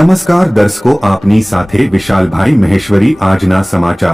નમસ્કાર દર્શકો, આપની સાથે વિશાલભાઈ મહેશ્વરી, આજના સમાચાર.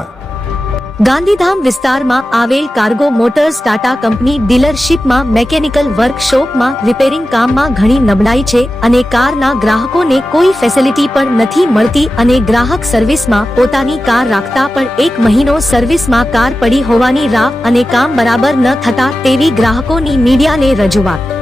ગાંધીધામ વિસ્તારમાં આવેલ કાર્ગો મોટર્સ ટાટા કંપની ડીલરશીપમાં મેકેનિકલ વર્કશોપમાં રિપેરિંગ કામમાં ઘણી નબળાઈ છે અને કારના ગ્રાહકોને કોઈ ફેસિલિટી પણ નથી મળતી અને ગ્રાહક સર્વિસમાં પોતાની કાર રાખતા પણ એક મહિનો સર્વિસમાં કાર પડી હોવાની રાવ અને કામ બરાબર ન થતા તેવી ગ્રાહકોની મીડિયાને રજૂઆત.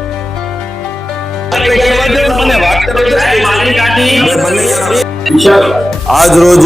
આજ રોજ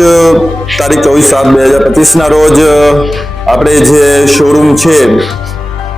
તારીખ ચોવીસ સાત બે હજાર પચીસ ના રોજ આપણે જે શોરૂમ છે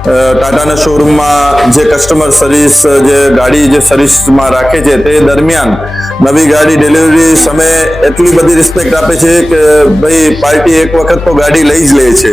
ટાટાના શોરૂમમાં જે કસ્ટમર સર્વિસ જે ગાડી જે સર્વિસમાં રાખે છે, તે દરમિયાન નવી ગાડી ડિલિવરી સમયે એટલી બધી રિસ્પેક્ટ આપે છે કે, ભાઈ, પાર્ટી એક વખત તો ગાડી લઈ જ લે છે.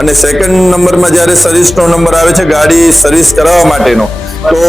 અને સેકન્ડ નંબરમાં જ્યારે સર્વિસનો નંબર આવે છે, ગાડી સર્વિસ કરાવવા માટેનો તો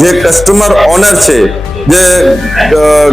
જે કસ્ટમર ઓનર છે, જે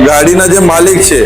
ગાડીના જે માલિક છે,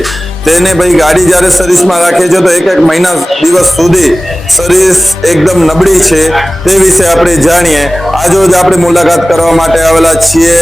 તેને ભાઈ ગાડી જ્યારે સર્વિસમાં રાખે છે, તો એક એક મહિના દિવસ સુધી સર્વિસ એકદમ નબળી છે, તે વિશે આપણે જાણીએ. આજે રોજ આપણે મુલાકાત કરવા માટે આવેલા છીએ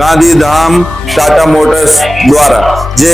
ગાંધીધામ ટાટા મોટર્સ દ્વારા. જે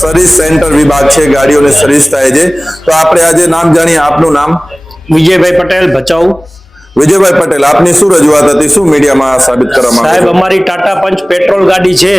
સર્વિસ સેન્ટર વિભાગ છે, ગાડીઓની સર્વિસ થાય છે. તો આપણે આજે નામ જાણીએ, આપનું નામ? વિજયભાઈ પટેલ, ભચાઉ. વિજયભાઈ પટેલ આપની શું રજૂઆત હતી? શું મીડિયામાં સાબિત કરવામાં સાહેબ અમારી ટાટા પંચ પેટ્રોલ ગાડી છે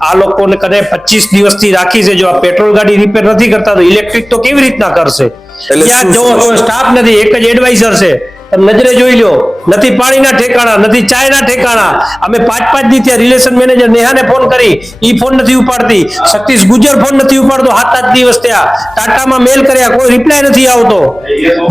આ લોકોને કદાચ પચીસ દિવસથી રાખી છે જો આ પેટ્રોલ ગાડી રિપેર નથી કરતા તો ઇલેક્ટ્રિક તો કેવી રીતના કરશે? ત્યાં જો સ્ટાફ નથી એક જ એડવાઇઝર છે. નજરે જોઈ લો નથી પાણીના ઠેકાણા, નથી ચાયના ઠેકાણા. અમે પાંચ પાંચ દી ત્યાં રિલેશન મેનેજર નેહાને ફોન કરી. ઈ ફોન નથી ઉપાડતી. સતીશ ગુજર ફોન નથી ઉપાડતો. સાત આઠ દિવસ ત્યાં. ટાટામાં મેલ કર્યા. કોઈ રિપ્લાય નથી આવતો.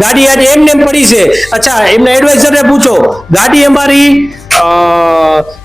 ગાડી આજે એમને એમ પડી છે. અચ્છા, એમના એડવાઇઝરને પૂછો. ગાડી અમારી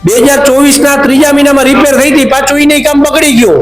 બે હજાર ચોવીસ ના ત્રીજા મહિનામાં રિપેર થઈ હતી. પાછું એ નહીં કામ બગડી ગયો.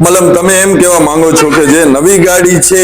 મતલબ તમે એમ કહેવા માંગો છો કે જે નવી ગાડી છે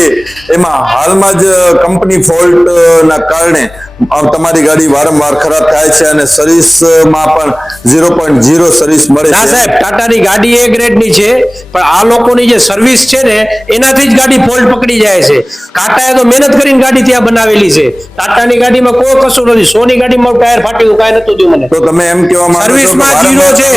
એમાં હાલમાં જ કંપની ફોલ્ટ ના કારણે તમારી ગાડી વારંવાર ખરાબ થાય છે અને સર્વિસમાં પણ ઝીરો પોઈન્ટ ઝીરો સર્વિસ મળે છે. સાહેબ ટાટાની ગાડી એ ગ્રેડની છે પણ આ લોકોની જે સર્વિસ છે ને એનાથી જ ગાડી ફોલ્ટ પકડી જાય છે. ટાટાએ તો મહેનત કરીને ગાડી ત્યાં બનાવેલી છે. ટાટાની ગાડીમાં કોઈ કશું નથી. સોની ગાડીમાં ટાયર ફાટ્યું કાંઈ નતું થયું મને. તો તમે એમ કહેવા માંગો સર્વિસમાં વારંવાર છે.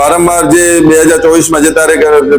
વારંવાર જે બે હજાર ચોવીસમાં જે તારે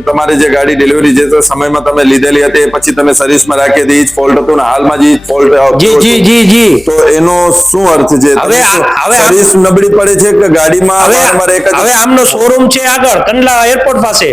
તમારી જે ગાડી ડિલિવરી જે સમયમાં તમે લીધેલી હતી પછી તમે સર્વિસમાં રાખી હતી જ ફોલ્ટ હતું ને હાલમાં જે ફોલ્ટ જી જી જી જી. તો એનો શું અર્થ છે? હવે હવે સર્વિસ નબળી પડે છે કે ગાડીમાં હવે વારંવાર એક જ હવે આમનો શોરૂમ છે આગળ કંડલા એરપોર્ટ પાસે.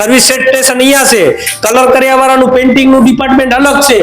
સર્વિસ સ્ટેશન અહીંયા છે. કલર કર્યા વાળાનું પેન્ટિંગનું ડિપાર્ટમેન્ટ અલગ છે.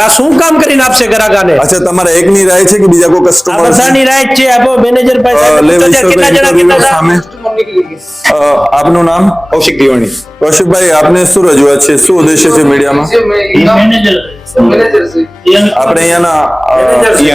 આ શું કામ કરીને આપશે ગ્રાહકાને અચ્છા તમારા એકની રાય છે કે બીજા કોઈ કસ્ટમર બધાની છે. આપો મેનેજર પાસે કેટલા જણા કેટલા સામે. આપનું નામ? કૌશિક દિવાણી કૌશિકભાઈ આપને શું રજૂઆત છે? શું ઉદ્દેશ્ય છે મીડિયામાં આપણે અહીંયાના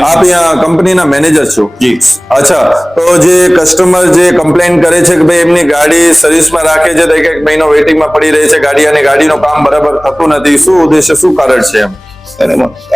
આપ અહીંયા કંપનીના મેનેજર છો. જી. અચ્છા તો જે કસ્ટમર જે કમ્પ્લેન કરે છે કે ભાઈ એમની ગાડી સર્વિસમાં રાખે છે તો એક એક મહિનો વેઇટિંગમાં પડી રહે છે ગાડી અને ગાડીનું કામ બરાબર થતું નથી. શું ઉદ્દેશ્ય શું કારણ છે એમ?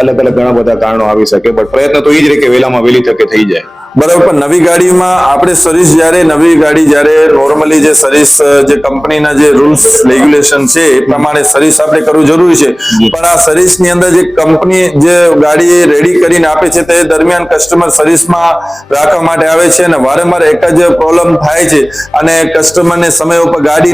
અલગ અલગ ઘણા બધા કારણો આવી શકે બટ પ્રયત્ન તો એ જ રીતે કે વહેલામાં વહેલી તકે થઈ જાય. બરાબર પણ નવી ગાડીમાં આપણે સર્વિસ જ્યારે નવી ગાડી જ્યારે નોર્મલી જે સર્વિસ જે કંપનીના જે રૂલ્સ રેગ્યુલેશન છે એ પ્રમાણે સર્વિસ આપણે કરવું જરૂરી છે. પણ આ સર્વિસની અંદર જે કંપની જે ગાડી રેડી કરીને આપે છે તે દરમિયાન કસ્ટમર સર્વિસમાં રાખવા માટે આવે છે અને વારંવાર એક જ પ્રોબ્લેમ થાય છે અને કસ્ટમરને સમય ઉપર ગાડી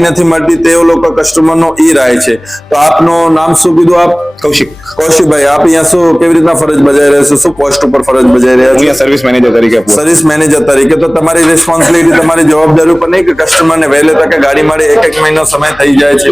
નથી મળતી તેઓ લોકો કસ્ટમરનો ઈ રહે છે. તો આપનું નામ શું કીધું આપ? કૌશિક. કૌશિકભાઈ આપ અહીંયા શું કેવી રીતના ફરજ બજાવી રહ્યા છો? શું પોસ્ટ ઉપર ફરજ બજાવી રહ્યા છો? અહીંયા સર્વિસ મેનેજર તરીકે સર્વિસ મેનેજર તરીકે. તો તમારી રિસ્પોન્સિબિલિટી તમારી જવાબદારી ઉપર નહીં કે કસ્ટમરને વહેલે તકે ગાડી મળે એક એક મહિનો સમય થઈ જાય છે?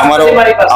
અમારો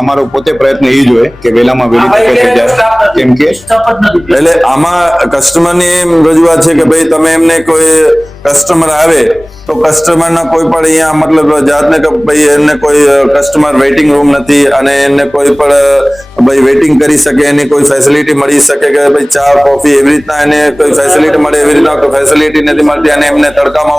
અમારો પોતે પ્રયત્ન એ જ હોય કે વહેલામાં વહેલી તકે થઈ જાય કેમ કે એટલે આમાં કસ્ટમરની એમ રજૂઆત છે કે ભાઈ તમે એમને કોઈ કસ્ટમર આવે તો કસ્ટમરના કોઈ પણ અહીંયા મતલબ જાતને કે ભાઈ એમને કોઈ કસ્ટમર વેઇટિંગ રૂમ નથી અને એમને કોઈ પણ ભાઈ વેઇટિંગ કરી શકે, એની કોઈ ફેસિલિટી મળી શકે કે ભાઈ ચા કોફી એવી રીતના એને કોઈ ફેસિલિટી મળે એવી રીતના ફેસિલિટી નથી મળતી અને એમને તડકામાં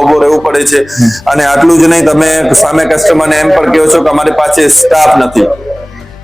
ઊભો રહેવું પડે છે. અને આટલું જ નહીં, તમે સામે કસ્ટમરને એમ પણ કહો છો કે અમારી પાસે સ્ટાફ નથી.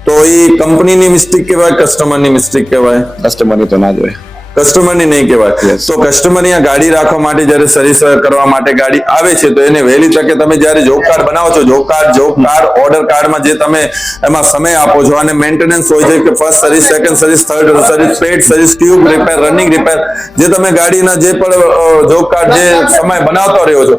તો એ કંપનીની મિસ્ટેક કહેવાય કસ્ટમરની મિસ્ટેક કહેવાય? કસ્ટમરની તો ના જ કસ્ટમરની નહીં કહેવાય. તો કસ્ટમર અહીંયા ગાડી રાખવા માટે જ્યારે સર્વિસ કરવા માટે ગાડી આવે છે તો એને વહેલી તકે તમે જ્યારે જોબ કાર્ડ બનાવો છો job card job card order કાર્ડમાં જે તમે એમાં સમય આપો છો અને મેન્ટેનન્સ હોય છે કે first service second service third service paid service tube repair running repair જે તમે ગાડીના જે પણ જોબ કાર્ડ જે સમય બનાવતો રહ્યો છો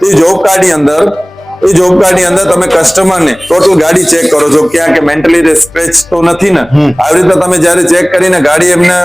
તે જોબ કાર્ડની અંદર એ જોબ કાર્ડની અંદર તમે કસ્ટમર ને ટોટલ ગાડી ચેક કરો છો. ક્યાં કે મેન્ટલી સ્ક્રેચ તો નથી ને. આવી રીતે તમે જ્યારે ચેક કરીને ગાડી એમને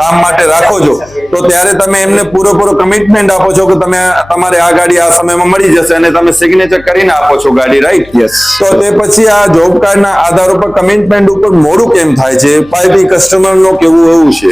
કામ માટે રાખો છો તો ત્યારે તમે એમને પૂરેપૂરો કમિટમેન્ટ આપો છો કે તમે તમારે આ ગાડી આ સમયમાં મળી જશે અને તમે સિગ્નેચર કરીને આપો છો ગાડી રાઈટ. તો તે પછી આ જોબ કાર્ડ ના આધાર ઉપર કમિટમેન્ટ ઉપર મોડું કેમ થાય છે? પાર્ટી કસ્ટમર નો કેવું એવું છે?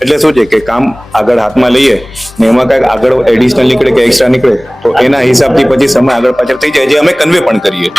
એટલે શું છે કે કામ આગળ હાથમાં લઈએ ને એમાં કંઈક આગળ એડિશનલ નીકળે કે એક્સ્ટ્રા નીકળે તો એના હિસાબથી પછી સમય આગળ પાછળ થઈ જાય જે અમે કન્વે પણ કરીએ.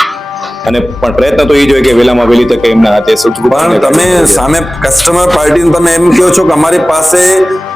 અને પણ પ્રયત્ન તો એ જ હોય કે વહેલામાં વહેલી તકે એમના હાથે પણ તમે સામે કસ્ટમર પાર્ટી તમે એમ કહો છો કે અમારી પાસે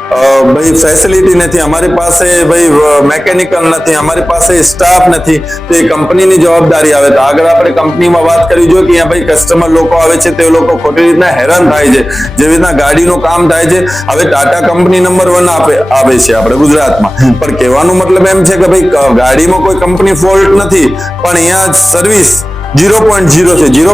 ભાઈ ફેસિલિટી નથી અમારી પાસે ભાઈ મેકેનિકલ નથી અમારી પાસે સ્ટાફ નથી તો એ કંપનીની જવાબદારી આવે. તો આગળ આપણે કંપનીમાં વાત કરવી જોઈએ કે અહીંયા ભાઈ કસ્ટમર લોકો આવે છે તે લોકો ખોટી રીતના હેરાન થાય છે જેવી રીતના ગાડીનું કામ થાય છે. હવે ટાટા કંપની નંબર વન આપે આવે છે આપણે ગુજરાતમાં. પણ કહેવાનો મતલબ એમ છે કે ભાઈ ગાડીમાં કોઈ કંપની ફોલ્ટ નથી પણ અહીંયા સર્વિસ ઝીરો પોઈન્ટ જીરો છે. જીરો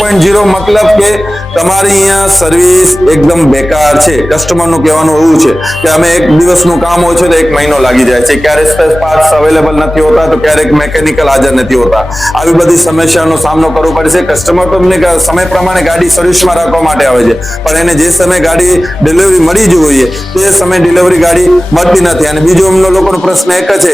પોઈન્ટ જીરો મતલબ કે તમારી અહીંયા સર્વિસ એકદમ બેકાર છે. કસ્ટમરનું કહેવાનું એવું છે કે અમે એક દિવસનું કામ હોય છે તો એક મહિનો લાગી જાય છે. ક્યારેક સ્પેસ પાર્ટ્સ અવેલેબલ નથી હોતા તો ક્યારેક મેકેનિકલ હાજર નથી હોતા. આવી બધી સમસ્યાનો સામનો કરવો પડે છે. કસ્ટમર તો એમને સમય પ્રમાણે ગાડી સર્વિસમાં રાખવા માટે આવે છે. પણ એને જે સમય ગાડી ડિલિવરી મળી જોઈએ તે સમય ડિલિવરી ગાડી મળતી નથી. અને બીજો એમનો લોકોનો પ્રશ્ન એક જ છે.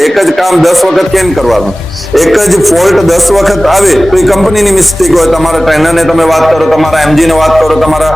એક જ કામ દસ વખત કેમ કરવાનું? એક જ ફોલ્ટ દસ વખત આવે તો એ કંપનીની મિસ્ટેક હોય, તમારા ટ્રેનરને તમે વાત કરો, તમારા એમજી ને વાત કરો, તમારા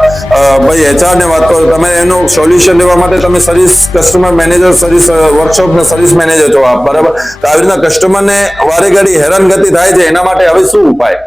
ભાઈ એચઆર ને વાત કરો, તમે એનું સોલ્યુશન લેવા માટે તમે service customer manager service workshop ને સર્વિસ મેનેજર છો આપ, બરાબર? તો આવી રીતના કસ્ટમરને વારે ઘડી હેરાનગતિ થાય છે, એના માટે હવે શું ઉપાય?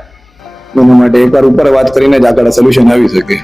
એના માટે એકવાર ઉપર વાત કરીને જ આગળ સોલ્યુશન આવી શકે.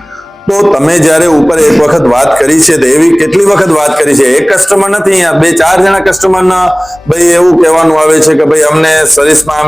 તો તમે જ્યારે ઉપર એક વખત વાત કરી છે તો એવી કેટલી વખત વાત કરી છે? એક કસ્ટમર નથી અહીંયા બે ચાર જણા કસ્ટમરના ભાઈ એવું કહેવાનું આવે છે કે ભાઈ અમને સર્વિસમાં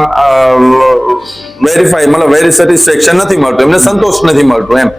વેરીફાઈ મતલબ વેરી સેટિસ્ફેક્શન નથી મળતું એમને સંતોષ નથી મળતો એમ.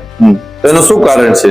તો એનું શું કારણ છે?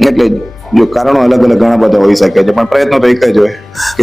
એટલે જ કારણો અલગ અલગ ઘણા બધા હોઈ શકે છે પણ પ્રયત્ન તો એક જ હોય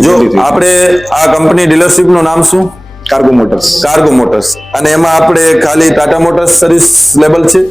જો આપણે આ કંપની ડીલરશિપનું નામ શું? કાર્ગો મોટર્સ કાર્ગો મોટર્સ અને એમાં આપણે ખાલી ટાટા મોટર્સ સર્વિસ લેબલ છે?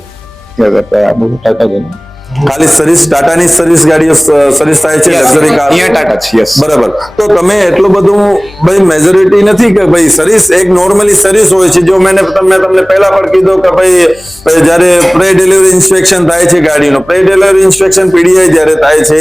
ખાલી સર્વિસ ટાટાની સર્વિસ ગાડીઓ સર્વિસ થાય છે લક્ઝરી કાર. અહીંયા ટાટા છે યસ બરાબર. તો તમે એટલું બધું ભાઈ મેજોરિટી નથી કે ભાઈ સર્વિસ એક નોર્મલી સર્વિસ હોય છે. જો મેને તમને તમને પહેલા પણ કીધું કે ભાઈ ભાઈ જ્યારે પ્રે ડિલિવરી ઇન્સ્પેક્શન થાય છે ગાડીનો પ્રે ડિલિવરી ઇન્સ્પેક્શન પીડીઆઈ જ્યારે થાય છે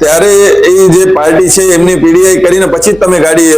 ત્યારે એ જે પાર્ટી છે એમની પીડીઆઈ કરીને પછી જ તમે ગાડી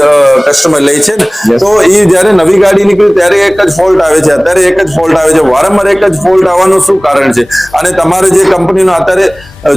કસ્ટમર લે છે ને? તો એ જ્યારે નવી ગાડી નીકળી ત્યારે એક જ ફોલ્ટ આવે છે. અત્યારે એક જ ફોલ્ટ આવે છે. વારંવાર એક જ ફોલ્ટ આવવાનું શું કારણ છે? અને તમારે જે કંપનીનો અત્યારે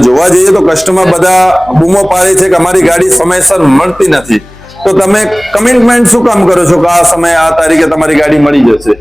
જોવા જઈએ તો કસ્ટમર બધા બૂમો પાડે છે કે અમારી ગાડી સમયસર મળતી નથી. તો તમે કમિટમેન્ટ શું કામ કરો છો કે આ સમયે આ તારીખે તમારી ગાડી મળી જશે?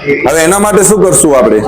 હવે એના માટે શું કરશું આપણે?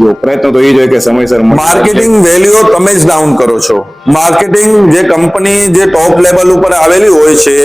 જો પ્રયત્ન તો એ જ હોય કે સમયસર માર્કેટિંગ વેલ્યુઓ તમે જ ડાઉન કરો છો. માર્કેટિંગ જે કંપની જે ટોપ લેવલ ઉપર આવેલી હોય છે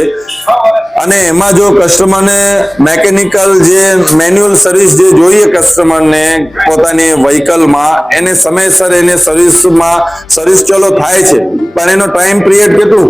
અને એમાં જો કસ્ટમરને મેકેનિકલ જે મેન્યુઅલ સર્વિસ જે જોઈએ કસ્ટમરને પોતાની વ્હીકલમાં એને સમયસર એને સર્વિસમાં સર્વિસ ચલો થાય છે. પણ એનો ટાઈમ પિરિયડ કેટલું?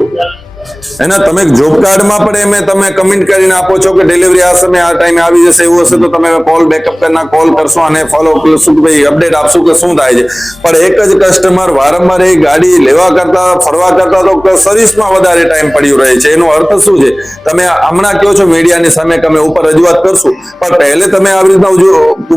એના તમે જોબ કાર્ડમાં પણ એમે તમે કમેન્ટ કરીને આપો છો કે ડિલિવરી આ સમય આ ટાઈમે આવી જશે એવું હશે તો તમે કોલ બેકઅપ કરના કોલ કરશો અને ફોલો કરશો કે ભાઈ અપડેટ આપશું કે શું થાય છે. પણ એક જ કસ્ટમર વારંવાર એ ગાડી લેવા કરતા ફરવા કરતા તો સર્વિસમાં વધારે ટાઈમ પડ્યું રહે છે. એનો અર્થ શું છે? તમે હમણાં કહો છો મીડિયાની સામે તમે ઉપર રજૂઆત કરશું પણ પહેલે તમે આવી રીતના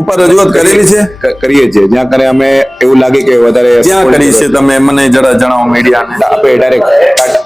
ઉપર રજૂઆત કરેલી છે? કરીએ છીએ. જ્યાં કરે અમે એવું લાગે કે વધારે ક્યાં કરી છે તમે? મને જરા જણાવો મીડિયાને આપણે ડાયરેક્ટ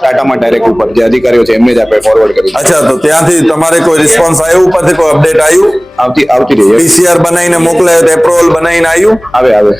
ટાટામાં ડાયરેક્ટ ઉપર. જે અધિકારીઓ છે એમને જ આપણે ફોરવર્ડ કરી અચ્છા તો ત્યાંથી તમારે કોઈ રિસ્પોન્સ આવ્યો? ઉપરથી કોઈ અપડેટ આવ્યું? આવતી આવતી રહી પીસીઆર બનાવીને મોકલાયો તો એપ્રુવલ બનાવીને આવ્યું? આવે આવે.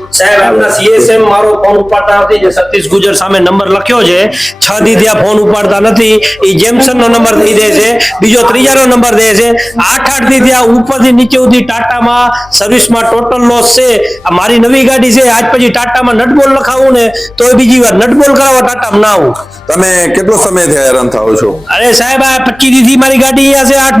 સાહેબ આપના સીએસએમ મારો ફોન ઉપાડતા નથી જે સતીશ ગુજર સામે નંબર લખ્યો છે. છ દી ત્યાં ફોન ઉપાડતા નથી. એ જેમસન નો નંબર દઈ દે છે. બીજો ત્રીજાનો નંબર દે છે. આઠ આઠ દી ત્યાં ઉપરથી નીચે સુધી ટાટામાં સર્વિસમાં ટોટલ લોસ છે. આ મારી નવી ગાડી છે. આજ પછી ટાટામાં નટબોલ લખાવું ને તો બીજી વાર નટબોલ કરાવો ટાટામાં ના આવું. તમે કેટલો સમય સમયથી હેરાન થાઓ છો? અરે સાહેબ આ પચીસ દી મારી ગાડી અહીંયા છે આઠ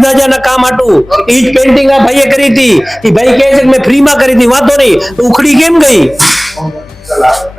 દસ ના કામ આટું ઈ જ પેન્ટિંગ આ ભાઈએ કરી હતી. એ ભાઈ કહે છે કે મેં ફ્રીમાં કરી હતી. વાંધો નહીં. ઉખડી કેમ ગઈ?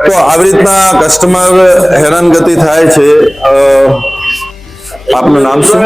તો આવી રીતના કસ્ટમર હેરાનગતિ થાય છે. આપનું નામ શું?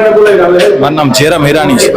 મારું નામ જેરામ હિરાની છે.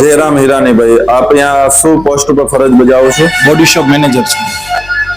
જયરામ હિરાનીભાઈ આપ અહીંયા શું પોસ્ટ ઉપર ફરજ બજાવો છો? બોડી શોપ મેનેજર છે.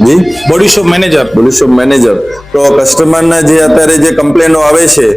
જી? Body shop manager body shop manager તો કસ્ટમરને જે અત્યારે જે કમ્પ્લેનો આવે છે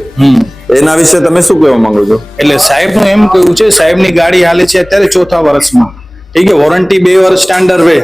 એના વિશે તમે શું કહેવા માંગો છો? એટલે સાહેબનું એમ કહ્યું છે સાહેબની ગાડી હાલે છે અત્યારે ચોથા વર્ષમાં. ઠીક છે વોરંટી બે વર્ષ સ્ટાન્ડર્ડ વે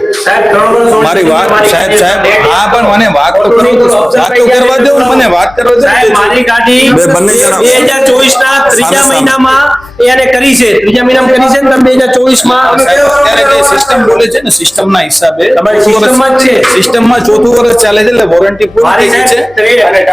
મારી વાત સાહેબ સાહેબ હા પણ મને વાત તો કરો વાત તો કરવા દો મને વાત કરો સાહેબ મારી ગાડી બે બંને જણા- બે હજાર ચોવીસ ના ત્રીજા. મહિનામાં એને કરી છે. ત્રીજા મહિનામાં કરી છે ને તમે બે હજાર ચોવીસમાં સાહેબ, અત્યારે જે સિસ્ટમ બોલે છે ને સિસ્ટમ ના હિસાબે તમારી સિસ્ટમમાં જ છે. સિસ્ટમમાં ચોથું વર્ષ ચાલે છે એટલે વોરંટી પૂરી થઈ ગઈ છે.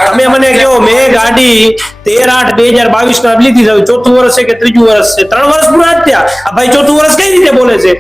તમે મને કહો મેં ગાડી તેર આઠ બે હજાર બાવીસ ના લીધી છે ચોથું વર્ષ છે કે ત્રીજું વર્ષ છે? ત્રણ વર્ષ પૂરા થયા. આ ભાઈ ચોથું વર્ષ કઈ રીતે બોલે છે?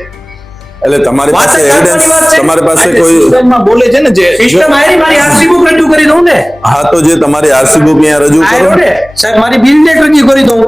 એટલે તમારી પાસે એવિડન્સ. તમારી પાસે કોઈ બોલે છે ને જે સિસ્ટમ આયરી મારી આરસી બુક રજૂ કરી દઉં ને. હા તો જે તમારી આરસી બુક અહીંયા રજૂ કરો. ને સાહેબ મારી બિલ ડેટ રજૂ કરી દઉં.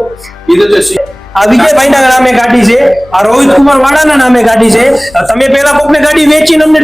એ તો જે આ વિજયભાઈ ના નામે ગાડી છે. આ રોહિત કુમાર વાળાના નામે ગાડી છે. તમે પેલા કોકને ગાડી વેચીને અમને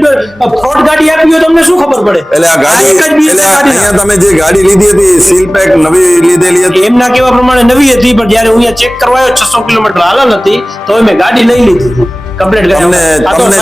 ફ્રોડ ગાડી આપી હોય તમને શું ખબર પડે? એટલે આ ગાડી એટલે અહીંયા તમે જે ગાડી લીધી હતી સીલ પેક નવી લીધેલી હતી? એમના કેવા પ્રમાણે નવી હતી પણ જ્યારે હું અહીંયા ચેક કરવા આવ્યો છસો કિલોમીટર હાલલ હતી તો મેં ગાડી લઈ લીધી હતી. કમ્પ્લીટ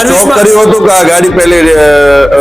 ચોક કર્યું હતું કે ગાડી પહેલી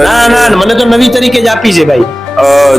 ના ના મને તો નવી તરીકે જ આપી છે ભાઈ.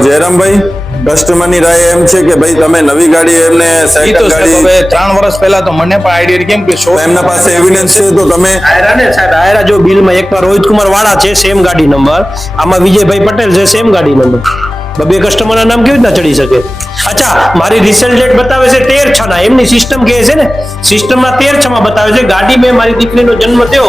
જયરામભાઈ કસ્ટમરની રાય એમ છે કે ભાઈ તમે નવી ગાડી એમને સાયકલ સેકન્ડ ગાડી હવે ત્રણ વર્ષ પહેલા તો મને પણ આઈડિયા કેમ કે શો એમના પાસે એવિડન્સ છે તો તમે આયરા ને સાહેબ આયરા જો બિલમાં એકવાર રોહિત કુમાર વાળા છે સેમ ગાડી નંબર આમાં વિજયભાઈ પટેલ છે સેમ ગાડી નંબર બે કસ્ટમરના નામ કેવી રીતના ચડી શકે? અચ્છા મારી રિસેલ ડેટ બતાવે છે તેર છ ના. એમની સિસ્ટમ કહે છે ને સિસ્ટમમાં તેર છ માં બતાવે છે ગાડી મેં મારી દીકરીનો જન્મ થયો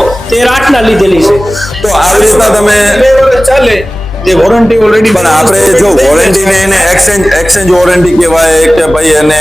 તેર આઠ ના લીધેલી છે. તો આવી રીતના તમે બે વર્ષ ચાલે. જે વોરંટી ઓલરેડી પણ આપણે જો વોરંટી ને એને એક્સચેન્જ એક્સચેન્જ વોરંટી કહેવાય કે ભાઈ એને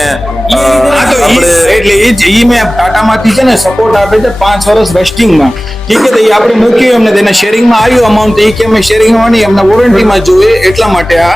આપણે એટલે ઈ જ- ઈ મેં ટાટામાંથી છે ને સપોર્ટ આપે છે પાંચ વર્ષ વેસ્ટિંગમાં ઠીક છે તો ઈ આપણે મૂક્યું એમને તેને શેરિંગમાં આવ્યું અમાઉન્ટ એ કે અમે શેરિંગમાં નહીં અમને વોરંટીમાં જોઈએ એટલા માટે આ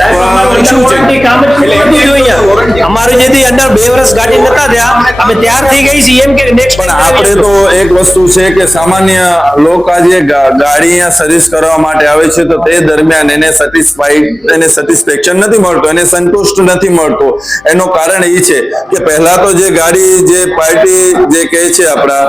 અમારું issue છે. warranty કામ જ એટલે નથી એમને જોયું warranty અહીંયા. અમારું જેથી અંદર બે વર્ષ ગાડી નતા થયા અમે તૈયાર ગઈ છીએ એમ કે નેક્સ્ટ પણ આપણે તો એક વસ્તુ છે કે સામાન્ય લોકો આજે ગાડી સર્વિસ કરવા માટે આવે છે તો તે દરમિયાન એને સેટિસ્ફાઈડ એને સેટિસ્ફેક્શન નથી મળતું એને સંતુષ્ટ નથી મળતો એનું કારણ એ છે કે પહેલા તો જે ગાડી જે પાર્ટી જે કહે છે આપણા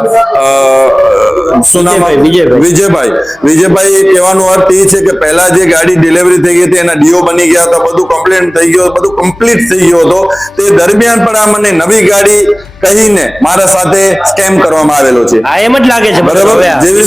વિજયભાઈ, વિજયભાઈ. વિજયભાઈ વિજયભાઈ કહેવાનો અર્થ એ છે કે પહેલા જે ગાડી ડિલિવરી થઈ ગઈ હતી એના ડીઓ બની ગયા હતા બધું કમ્પ્લેન થઈ ગયો બધું કમ્પ્લીટ થઈ ગયો હતો. તે દરમિયાન પણ આ મને નવી ગાડી કહીને મારા સાથે સ્કેમ કરવામાં આવેલો છે. આ એમ જ લાગે છે બરાબર? જેવી.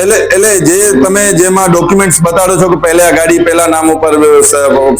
એટલે એટલે જે તમે જેમાં ડોક્યુમેન્ટ્સ બતાડો છો કે પહેલા ગાડી પહેલા નામ ઉપર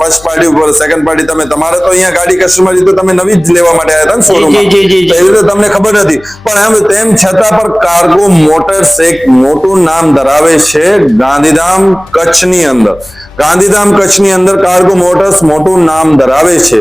ફર્સ્ટ પાર્ટી ઉપર સેકન્ડ પાર્ટી તમે તમારે તો અહીંયા ગાડી કસ્ટમર તો તમે નવી જ લેવા માટે આવ્યા હતા શોરૂમ. એવી રીતે તમને ખબર નથી. પણ એમ તેમ છતાં પણ કાર્ગો મોટર્સ એક મોટું નામ ધરાવે છે ગાંધીધામ કચ્છની અંદર. ગાંધીધામ કચ્છની અંદર કાર્ગો મોટર્સ મોટું નામ ધરાવે છે.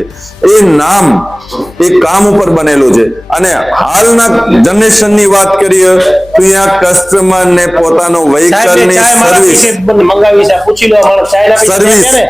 એ નામ એ કામ ઉપર બનેલું છે. અને હાલના જનરેશનની વાત કરીએ તો અહીંયા કસ્ટમર ને પોતાનો વ્હીકલની સર્વિસ મંગાવી છે પૂછી લો અમારો સર્વિસ ને,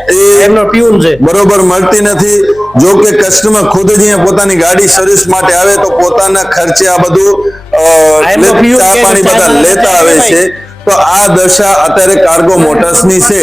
એમનો છે. બરોબર મળતી નથી. જો કે કસ્ટમર ખુદ જ અહીંયા પોતાની ગાડી સર્વિસ માટે આવે તો પોતાના ખર્ચે આ બધું ચા પાણી બધા લેતા આવે છે. તો આ દશા અત્યારે કાર્ગો મોટર્સની છે.